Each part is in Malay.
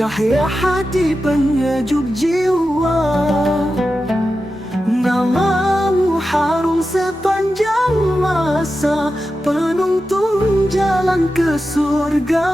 Cahaya hati penyejuk jiwa. Namamu harum sepanjang masa Penuntun jalan ke surga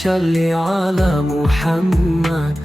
Shalli ala Muhammad.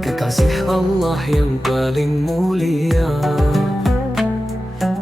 Kekasih Allah yang paling mulia.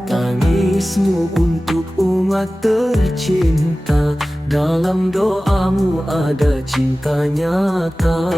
Tangismu untuk umat tercinta. Dalam doamu ada cinta nyata.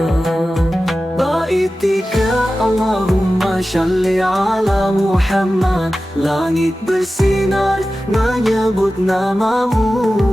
Baitika Allahumma shalli ala Muhammad. Langit bersinar menyebut namamu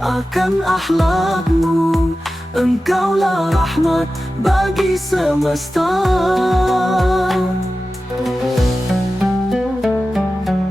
akan akhlakmu Engkaulah rahmat bagi semesta.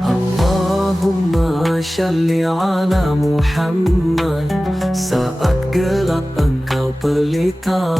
Allahumma shalli ala Muhammad Saat gelap engkau pelita.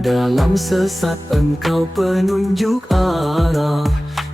Dalam sesat engkau penunjuk arah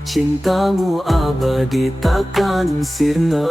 Cintamu abadi takkan sirna.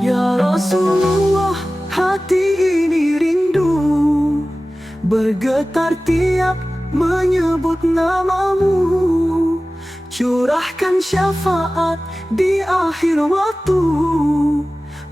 Ya Rasulullah, Bergetar tiap menyebut namamu. Curahkan syafaat di akhir waktu.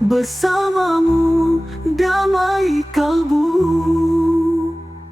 Bersamamu damai kalbu.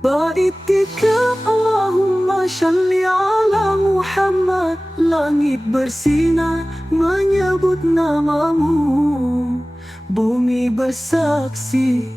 Baitika Allahumma shalli ala Muhammad. Langit bersinar menyebut namamu. Bumi bersaksi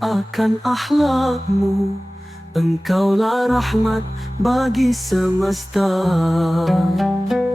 akan akhlakmu Engkaulah rahmat bagi semesta.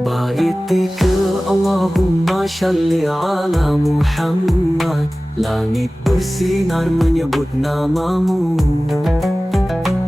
Baitika Allahumma shalli ala Muhammad. Langit bersinar menyebut namamu.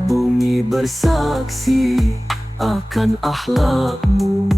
Bumi bersaksi akan akhlakmu.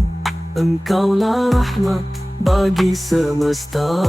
Engkaulah rahmat bagi semesta.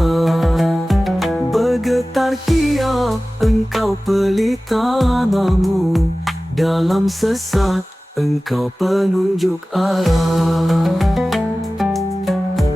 Bergetar tiap engkau pelita namamu Dalam sesat engkau penunjuk arah.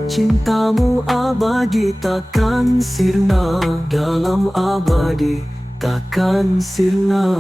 Cintamu abadi takkan sirna. Dalam abadi takkan sirna.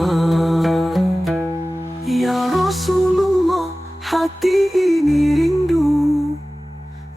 Ya Rasulullah hati ini rindu.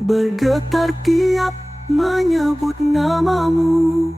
Bergetar tiap menyebut namamu.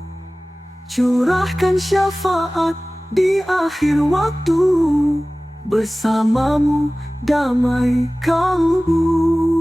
Curahkan syafaat di akhir waktu. Bersamamu damai kalbu